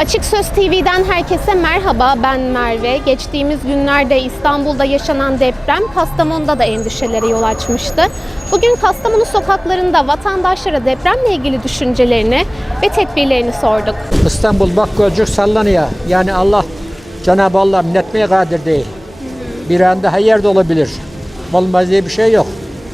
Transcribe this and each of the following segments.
Açık Söz TV'den herkese merhaba. Ben Merve. Geçtiğimiz günlerde İstanbul'da yaşanan deprem Kastamonu'da da endişelere yol açmıştı. Bugün Kastamonu sokaklarında vatandaşlara depremle ilgili düşüncelerini ve tedbirlerini sorduk. İstanbul bak gözcük sallanıyor. Yani Allah Cenab-ı Allah minetmeye kadir değil. Bir anda her yerde olabilir. Olmaz diye bir şey yok.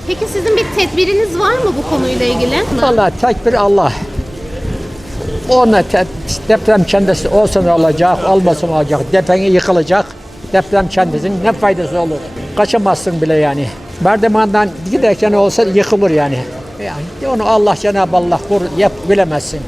Peki sizin bir tedbiriniz var mı bu konuyla ilgili? Vallahi tek bir Allah. Ona te- deprem kendisi olsun olacak, olmasın olacak. Depremi yıkılacak. Deprem kendisinin ne faydası olur? Kaçamazsın bile yani. Merdivandan giderken olsa yıkılır yani. Yani onu Allah Cenab-ı Allah kur, yap bilemezsin.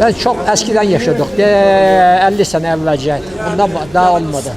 Ben çok eskiden yaşadık. De 50 sene evvelce. Bundan daha olmadı.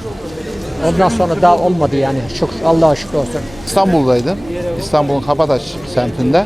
Ondan sonra daha olmadı yani. Şükür, Allah'a şükür olsun. İstanbul'daydım. İstanbul'un Kabataş semtinde.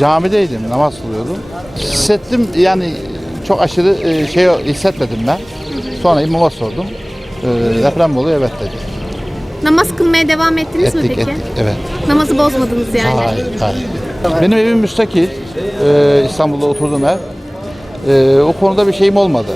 Camideydim, namaz kılıyordum. Hissettim yani çok aşırı e, şey hissetmedim ben. Sonra imama sordum. E, deprem mi oluyor? Evet dedi. Namaz kılmaya devam ettiniz mi Ettik, peki? ettik. Evet. Namazı bozmadınız yani. Hayır, hayır. Benim evim müstakil. E, İstanbul'da oturduğum ev. E, o konuda bir şeyim olmadı.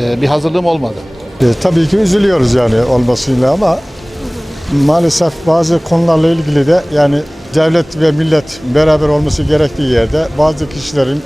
E, bir hazırlığım olmadı. E, tabii ki üzülüyoruz yani olmasıyla ama maalesef bazı konularla ilgili de yani devlet ve millet beraber olması gerektiği yerde bazı kişilerin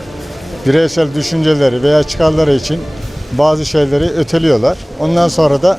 bireysel düşünceleri veya çıkarları için bazı şeyleri öteliyorlar. Ondan sonra da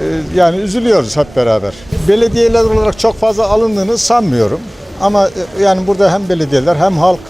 e, yani üzülüyoruz hep beraber. Belediyeler olarak çok fazla alındığını sanmıyorum. Ama e, yani burada hem belediyeler hem halk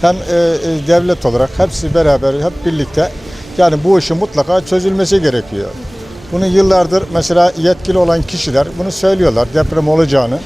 hem e, devlet olarak hepsi beraber hep birlikte yani bu işin mutlaka çözülmesi gerekiyor. Bunu yıllardır mesela yetkili olan kişiler bunu söylüyorlar deprem olacağını.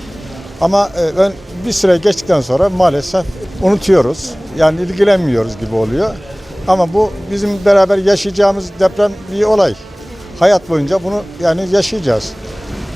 Ama ben bir süre geçtikten sonra maalesef unutuyoruz. Yani ilgilenmiyoruz gibi oluyor. Ama bu bizim beraber yaşayacağımız deprem bir olay. Hayat boyunca bunu yani yaşayacağız.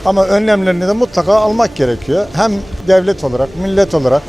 Ama önlemlerini de mutlaka almak gerekiyor. Hem devlet olarak, millet olarak,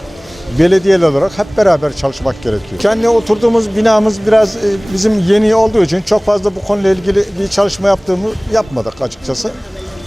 belediyeler olarak hep beraber çalışmak gerekiyor. Kendi oturduğumuz binamız biraz e, bizim yeni olduğu için çok fazla bu konuyla ilgili bir çalışma yaptığımı yapmadık açıkçası.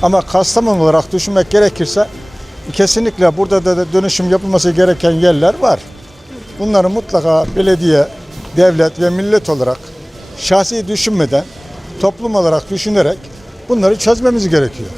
Ama Kastamonu olarak düşünmek gerekirse kesinlikle burada da dönüşüm yapılması gereken yerler var. Bunları mutlaka belediye, devlet ve millet olarak şahsi düşünmeden toplum olarak düşünerek bunları çözmemiz gerekiyor.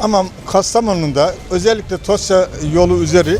Ama Kastamonu'nun da özellikle Tosya yolu üzeri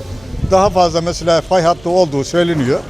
daha fazla mesela fay hattı olduğu söyleniyor.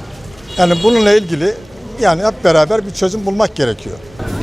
Yani bununla ilgili yani hep beraber bir çözüm bulmak gerekiyor.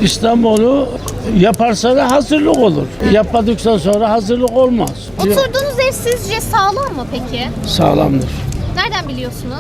İstanbul'u yaparsa da hazırlık olur. Yapmadıktan sonra hazırlık olmaz. Oturduğunuz ev sizce sağlam mı peki? Sağlamdır. Nereden biliyorsunuz?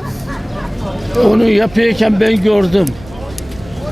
Onu yapıyorken ben gördüm.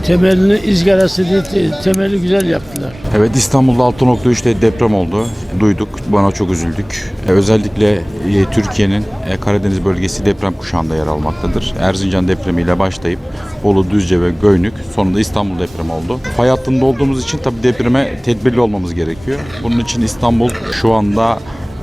Temelini izgarasını te- temeli güzel yaptılar. Evet İstanbul'da 6.3'te deprem oldu. Duyduk. Bana çok üzüldük. E, özellikle e, Türkiye'nin e, Karadeniz bölgesi deprem kuşağında yer almaktadır. Erzincan depremiyle başlayıp Bolu, Düzce ve Göynük sonunda İstanbul depremi oldu. Fay hattında olduğumuz için tabii depreme tedbirli olmamız gerekiyor. Bunun için İstanbul şu anda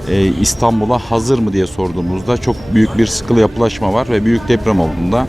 e, İstanbul'a hazır mı diye sorduğumuzda çok büyük bir sıkılı yapılaşma var ve büyük deprem olduğunda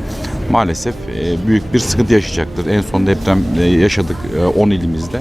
maalesef e, büyük bir sıkıntı yaşayacaktır. En son deprem e, yaşadık e, 10 ilimizde.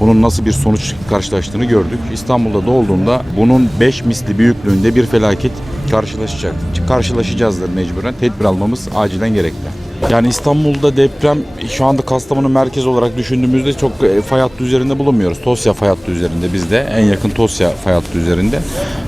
Bunun nasıl bir sonuç karşılaştığını gördük. İstanbul'da da olduğunda bunun 5 misli büyüklüğünde bir felaket karşılaşacak. Karşılaşacağızdır mecburen. Tedbir almamız acilen gerekli. Yani İstanbul'da deprem şu anda Kastamonu merkez olarak düşündüğümüzde çok e, fay hattı üzerinde bulunmuyoruz. Tosya fay hattı üzerinde bizde. En yakın Tosya fay üzerinde.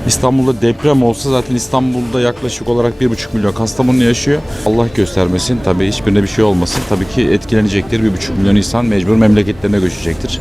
İstanbul'da deprem olsa zaten İstanbul'da yaklaşık olarak 1,5 milyon Kastamonu yaşıyor. Allah göstermesin tabii hiçbirine bir şey olmasın. Tabii ki etkilenecektir. 1,5 milyon insan mecbur memleketlerine göçecektir.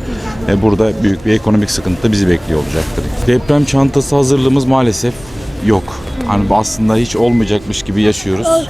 Burada büyük bir ekonomik sıkıntı bizi bekliyor olacaktır. Deprem çantası hazırlığımız maalesef yok. Hani aslında hiç olmayacakmış gibi yaşıyoruz.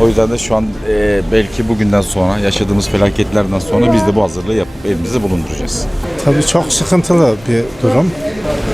O yüzden de şu an e, belki bugünden sonra yaşadığımız felaketlerden sonra biz de bu hazırlığı yapıp evimizde bulunduracağız. Tabii çok sıkıntılı bir durum.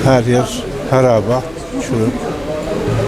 Her yer haraba, şu.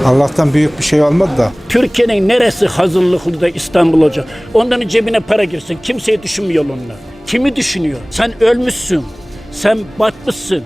Allah'tan büyük bir şey olmadı da. Türkiye'nin neresi hazırlıklı da İstanbul olacak? Onların cebine para girsin. Kimseyi düşünmüyor onlar. Kimi düşünüyor? Sen ölmüşsün. Sen batmışsın.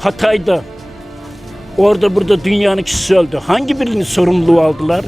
Hatay'da. Orada burada dünyanın kişisi öldü. Hangi birinin sorumluluğu aldılar?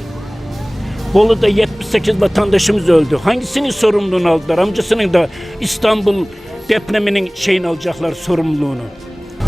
Bolu'da 78 vatandaşımız öldü. Hangisinin sorumluluğunu aldılar? Amcasının da İstanbul depreminin şeyini alacaklar sorumluluğunu.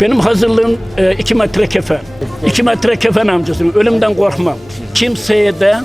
Benim hazırlığım e, iki metre kefen. İki metre kefen amcasının. Ölümden korkmam. Kimseye de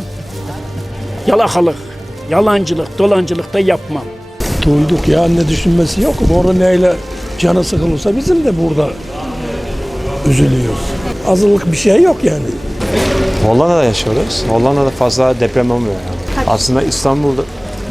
yalakalık, yalancılık, dolancılık da yapmam. Duyduk ya ne düşünmesi yok. Doğru neyle canı sıkılırsa bizim de burada üzülüyoruz. Azınlık bir şey yok yani. Hollanda'da yaşıyoruz. Hollanda'da fazla deprem olmuyor yani. Aslında İstanbul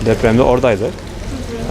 depremde oradaydık.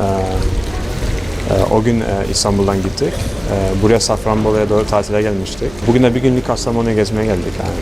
Ee, e, o gün e, İstanbul'dan gittik. Ee, buraya Safranbolu'ya doğru tatile gelmiştik. Bugün de bir günlük Kastamonu'ya gezmeye geldik yani.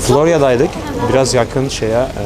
Florya'daydık. Biraz yakın şeye e,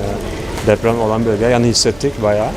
deprem olan bölge. Yani hissettik bayağı.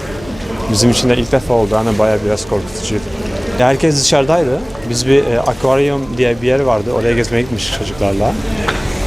Bizim için de ilk defa oldu. Hani bayağı biraz korkutucuydu. Herkes dışarıdaydı. Biz bir e, akvaryum diye bir yer vardı. Oraya gezmeye gitmiştik çocuklarla.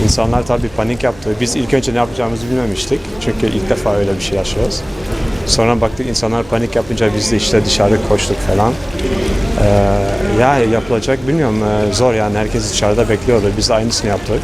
İnsanlar tabii panik yaptı. Biz ilk önce ne yapacağımızı bilmemiştik. Çünkü ilk defa öyle bir şey yaşıyoruz. Sonra baktık insanlar panik yapınca biz de işte dışarı koştuk falan. Ee, ya yapılacak bilmiyorum ee, zor yani herkes dışarıda bekliyordu. Biz de aynısını yaptık.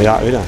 Ee, ya öyle.